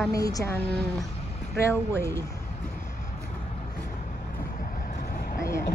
Canadian Railway. Ayan.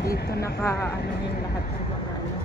Dito naka ano yung lahat ng mga ano.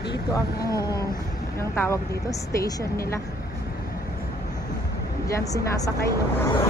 Dito ang ang tawag dito, station nila. Diyan sinasakay yung mga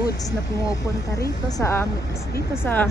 goods na pumupunta rito sa amin, dito sa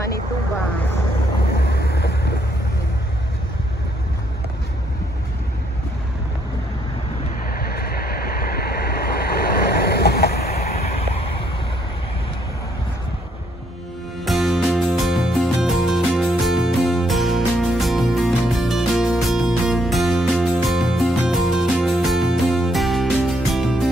Manitoba.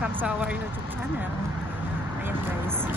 Welcome sa our YouTube channel. Ayan guys.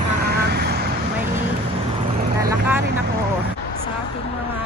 Ah, may lalakarin ako sa aking mga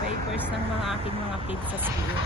papers ng mga aking mga kids sa school.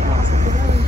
Ako sa tulay.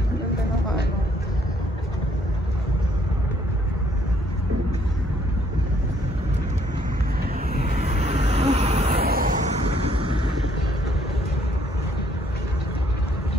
Ang ganda ng ano.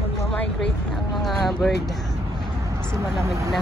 Magmamigrate na ang mga bird kasi malamig na.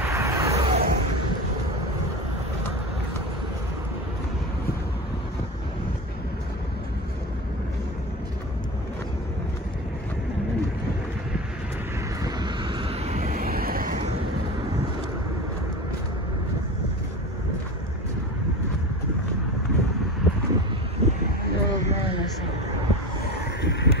listening.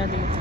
sila dito.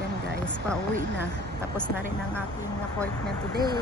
Yan guys, pauwi na. Tapos na rin ang aking appointment today.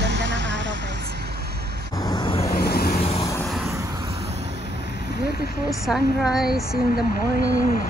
Ganda ng araw guys. Beautiful sunrise in the morning.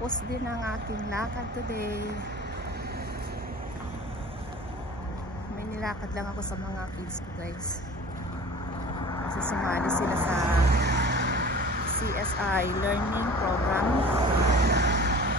Tapos din ang aking lakad today. May nilakad lang ako sa mga kids ko guys. Kasi sumali sila sa CSI Learning Program.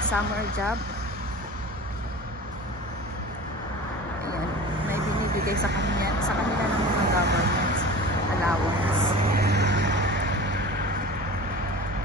Summer job. Ayan. May binibigay sa kanila, sa kanila ng mga government allowance.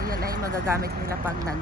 Ayun ay magagamit nila pag nag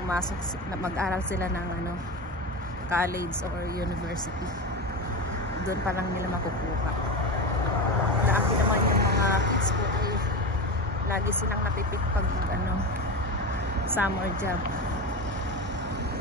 pumasok mag-aral sila ng ano college or university. Doon pa lang nila makukuha. Dati naman yung mga kids ko ay lagi silang napipik pag ano summer job.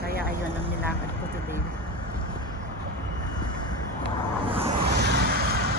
Kaya ayun ang nilakad ko today.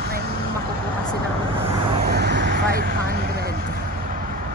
May makukuha silang 500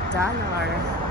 dollar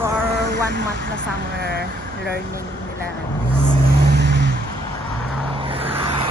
for one month na summer learning nila.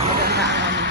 Maganda ang ano,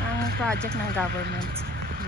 ang project ng government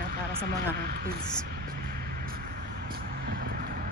na para sa mga kids.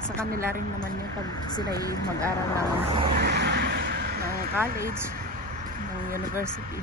Sa kanila rin naman yung pag sila mag-aral ng, ng college, ng university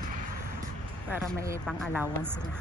para may pang-allowance sila.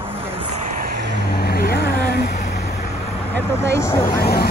Ayan, guys. Ayan. Ito guys yung ano,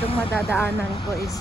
itong madadaanan ko is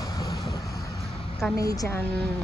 Canadian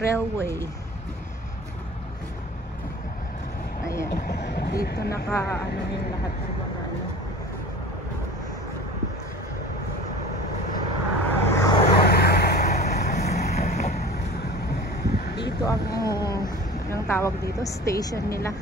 Railway. Ayan. Dito naka ano yung lahat ng mga ano. Dito ang ang tawag dito, station nila.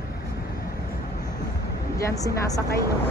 Diyan sinasakay yung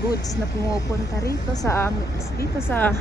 goods na pumupunta rito sa am- dito sa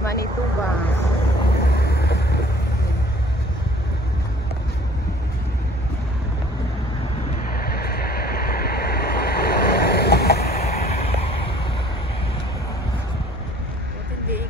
Manitoba.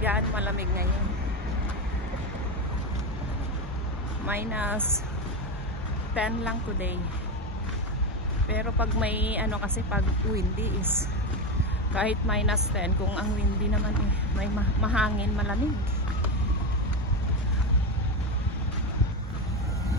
Gaano malamig ngayon. Minus 10 lang today. Pero pag may ano kasi pag windy is kahit minus 10 kung ang windy naman eh, may ma- mahangin malamig.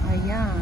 Ayan.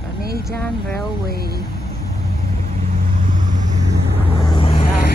Canadian Railway. Ayan.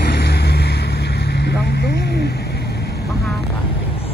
Hanggang doon. Mahaba guys.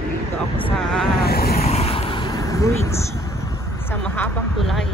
Dito ako sa bridge sa mahabang tulay.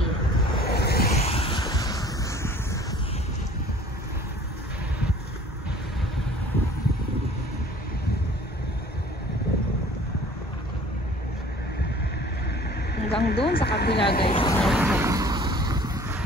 Hanggang doon sa kabila guys.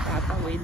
Tatawid.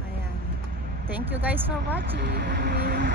Ayan. Thank you guys for watching.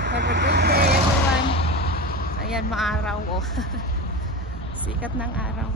Have a great day everyone. Ayan, maaraw oh. Sikat ng araw.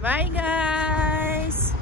Bye guys!